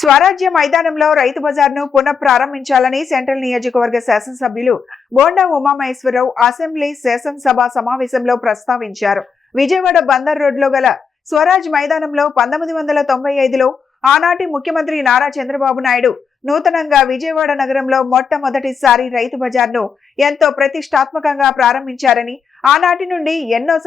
స్వరాజ్య మైదానంలో రైతు బజార్ను పునః ప్రారంభించాలని సెంట్రల్ నియోజకవర్గ శాసనసభ్యులు బోండా ఉమామహేశ్వరరావు అసెంబ్లీ శాసనసభ సమావేశంలో ప్రస్తావించారు. విజయవాడ బందర్ రోడ్లో గల స్వరాజ్ మైదానంలో పంతొమ్మిది వందల తొంభై ఐదులో ఆనాటి ముఖ్యమంత్రి నారా చంద్రబాబు నాయుడు నూతనంగా విజయవాడ నగరంలో మొట్టమొదటిసారి రైతు బజార్ను ఎంతో ప్రతిష్టాత్మకంగా ప్రారంభించారని ఆనాటి నుండి ఎన్నో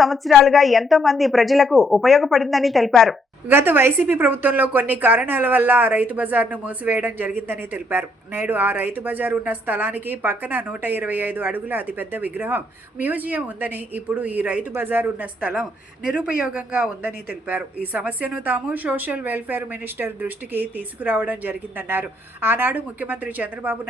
సంవత్సరాలుగా ఎంతో మంది ప్రజలకు ఉపయోగపడిందని తెలిపారు. గత వైసీపీ ప్రభుత్వంలో కొన్ని కారణాల వల్ల ఆ రైతు బజార్ను మూసివేయడం జరిగిందని తెలిపారు. నేడు ఆ రైతు బజార్ ఉన్న స్థలానికి పక్కన నూట ఇరవై ఐదు అడుగుల అతిపెద్ద విగ్రహం మ్యూజియం ఉందని ఇప్పుడు ఈ రైతు బజార్ ఉన్న స్థలం నిరుపయోగంగా ఉందని తెలిపారు. ఈ సమస్యను తాము సోషల్ వెల్ఫేర్ మినిస్టర్ దృష్టికి తీసుకురావడం జరిగిందన్నారు. ఆనాడు ముఖ్యమంత్రి చంద్రబాబు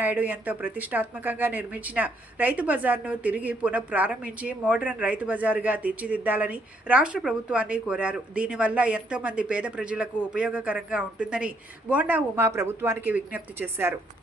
నాయుడు ఎంతో ప్రతిష్టాత్మకంగా నిర్మించిన రైతు బజార్ను తిరిగి పునః ప్రారంభించి మోడ్రన్ రైతు బజారుగా తీర్చిదిద్దాలని రాష్ట్ర ప్రభుత్వాన్ని కోరారు. దీనివల్ల ఎంతోమంది మంది పేద ప్రజలకు ఉపయోగకరంగా ఉంటుందని బోండా ఉమా ప్రభుత్వానికి విజ్ఞప్తి చేశారు.